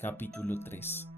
Capítulo 3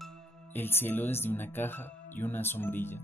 El cielo desde una caja y una sombrilla.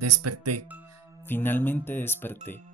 Desperté, finalmente desperté,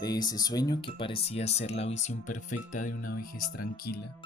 de ese sueño que parecía ser la visión perfecta de una vejez tranquila,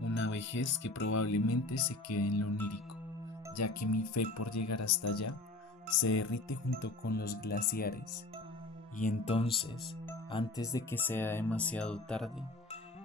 una vejez que probablemente se quede en lo onírico, ya que mi fe por llegar hasta allá se derrite junto con los glaciares, y entonces, antes de que sea demasiado tarde,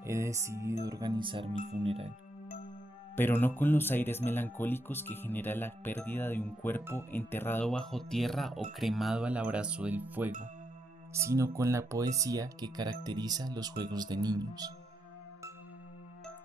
he decidido organizar mi funeral. Pero no con los aires melancólicos que genera la pérdida de un cuerpo enterrado bajo tierra o cremado al abrazo del fuego, sino con la poesía que caracteriza los juegos de niños.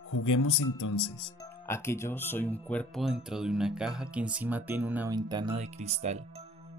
Juguemos entonces a que yo soy un cuerpo dentro de una caja que encima tiene una ventana de cristal,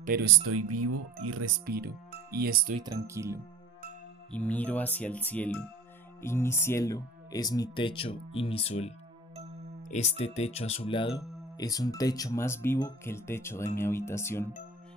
pero estoy vivo y respiro y estoy tranquilo, y miro hacia el cielo y mi cielo es mi techo y mi sol. Este techo a su lado es un techo más vivo que el techo de mi habitación,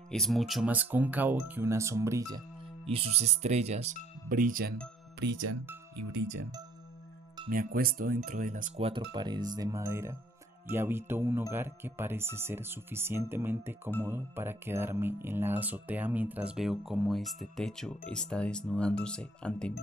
es mucho más cóncavo que una sombrilla, y sus estrellas brillan, brillan y brillan. Me acuesto dentro de las cuatro paredes de madera y habito un hogar que parece ser suficientemente cómodo para quedarme en la azotea mientras veo cómo este techo está desnudándose ante mí.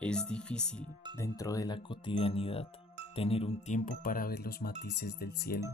Es difícil, dentro de la cotidianidad, tener un tiempo para ver los matices del cielo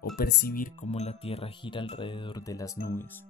o percibir cómo la tierra gira alrededor de las nubes,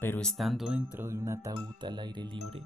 pero estando dentro de un ataúd al aire libre,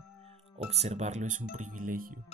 observarlo es un privilegio.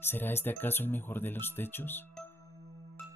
¿Será este acaso el mejor de los techos?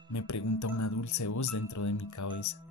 Me pregunta una dulce voz dentro de mi cabeza,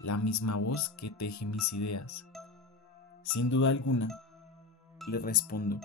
la misma voz que teje mis ideas. Sin duda alguna, le respondo,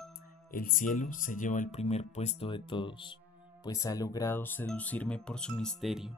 el cielo se lleva el primer puesto de todos, pues ha logrado seducirme por su misterio,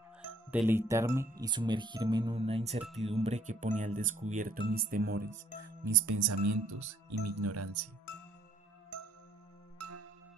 deleitarme y sumergirme en una incertidumbre que pone al descubierto mis temores, mis pensamientos y mi ignorancia.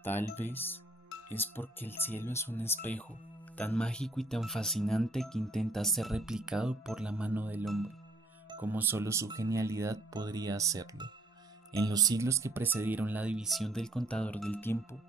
Tal vez es porque el cielo es un espejo tan mágico y tan fascinante que intenta ser replicado por la mano del hombre, como solo su genialidad podría hacerlo. En los siglos que precedieron la división del contador del tiempo,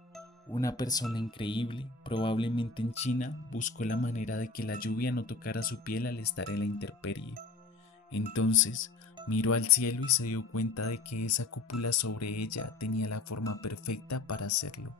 una persona increíble, probablemente en China, buscó la manera de que la lluvia no tocara su piel al estar en la intemperie. Entonces miró al cielo y se dio cuenta de que esa cúpula sobre ella tenía la forma perfecta para hacerlo.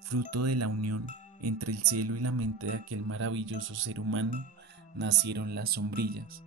Fruto de la unión entre el cielo y la mente de aquel maravilloso ser humano, nacieron las sombrillas,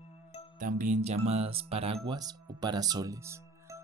también llamadas paraguas o parasoles,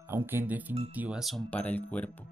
aunque en definitiva son para el cuerpo,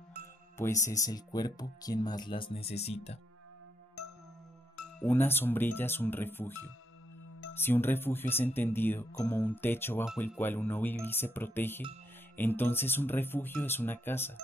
pues es el cuerpo quien más las necesita. Una sombrilla es un refugio. Si un refugio es entendido como un techo bajo el cual uno vive y se protege, entonces un refugio es una casa.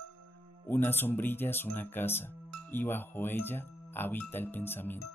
Una sombrilla es una casa y bajo ella habita el pensamiento.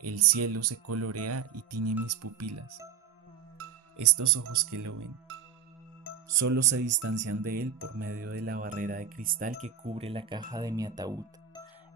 El cielo se colorea y tiñe mis pupilas. Estos ojos que lo ven solo se distancian de él por medio de la barrera de cristal que cubre la caja de mi ataúd,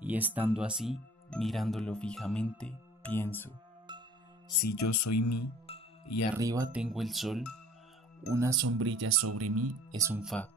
y estando así, mirándolo fijamente, pienso, si yo soy mí y arriba tengo el sol, una sombrilla sobre mí es un fa,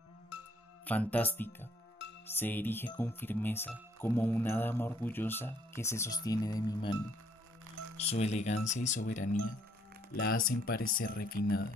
fantástica, se erige con firmeza como una dama orgullosa que se sostiene de mi mano. Su elegancia y soberanía la hacen parecer refinada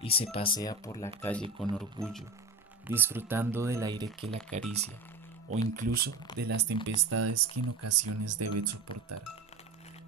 y se pasea por la calle con orgullo, disfrutando del aire que la acaricia o incluso de las tempestades que en ocasiones debe soportar.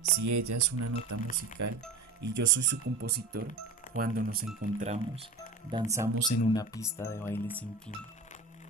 Si ella es una nota musical y yo soy su compositor, cuando nos encontramos, danzamos en una pista de baile sin fin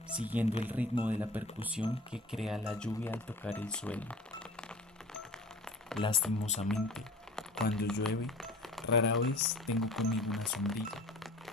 siguiendo el ritmo de la percusión que crea la lluvia al tocar el suelo. Lastimosamente, cuando llueve, rara vez tengo conmigo una sombrilla,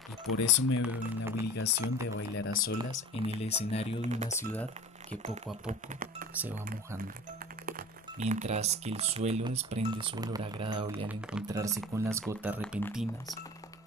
y por eso me veo en la obligación de bailar a solas en el escenario de una ciudad que poco a poco se va mojando. Mientras que el suelo desprende su olor agradable al encontrarse con las gotas repentinas,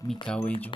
mi cabello,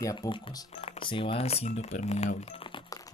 de a pocos, se va haciendo permeable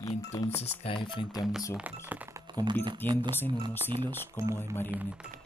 y entonces cae frente a mis ojos, convirtiéndose en unos hilos como de marioneta.